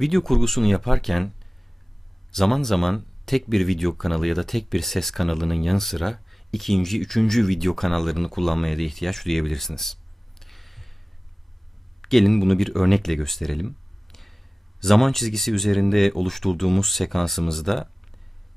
Video kurgusunu yaparken zaman zaman tek bir video kanalı ya da tek bir ses kanalının yanı sıra ikinci, üçüncü video kanallarını kullanmaya da ihtiyaç duyabilirsiniz. Gelin bunu bir örnekle gösterelim. Zaman çizgisi üzerinde oluşturduğumuz sekansımızda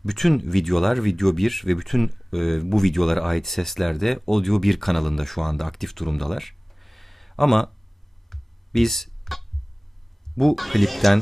bütün videolar video 1 ve bütün e, bu videolara ait sesler de audio 1 kanalında şu anda aktif durumdalar. Ama biz bu klipten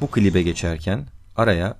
bu klibe geçerken araya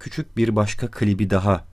küçük bir başka klibi daha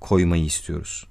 koymayı istiyoruz.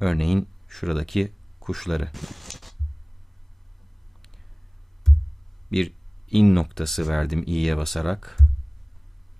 Örneğin şuradaki kuşları. Bir in noktası verdim i'ye basarak.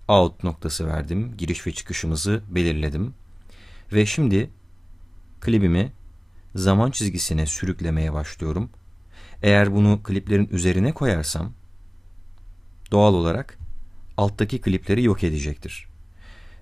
Out noktası verdim. Giriş ve çıkışımızı belirledim. Ve şimdi klibimi zaman çizgisine sürüklemeye başlıyorum. Eğer bunu kliplerin üzerine koyarsam doğal olarak alttaki klipleri yok edecektir.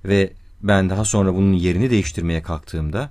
Ve ben daha sonra bunun yerini değiştirmeye kalktığımda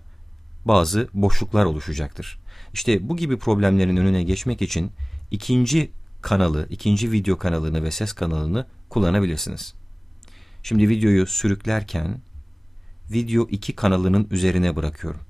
bazı boşluklar oluşacaktır. İşte bu gibi problemlerin önüne geçmek için ikinci kanalı, ikinci video kanalını ve ses kanalını kullanabilirsiniz. Şimdi videoyu sürüklerken video 2 kanalının üzerine bırakıyorum.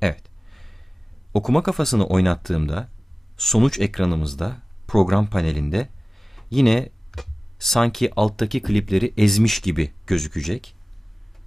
Evet. Okuma kafasını oynattığımda sonuç ekranımızda program panelinde yine sanki alttaki klipleri ezmiş gibi gözükecek.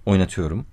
Oynatıyorum.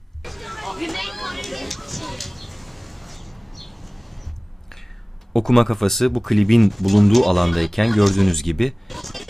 Okuma kafası bu klibin bulunduğu alandayken gördüğünüz gibi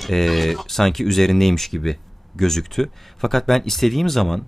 e, sanki üzerindeymiş gibi gözüktü. Fakat ben istediğim zaman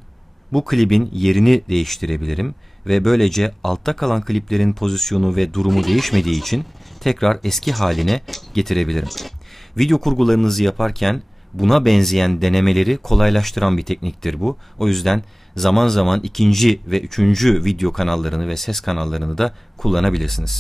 bu klibin yerini değiştirebilirim ve böylece altta kalan kliplerin pozisyonu ve durumu değişmediği için tekrar eski haline getirebilirim. Video kurgularınızı yaparken buna benzeyen denemeleri kolaylaştıran bir tekniktir bu. O yüzden zaman zaman ikinci ve üçüncü video kanallarını ve ses kanallarını da kullanabilirsiniz.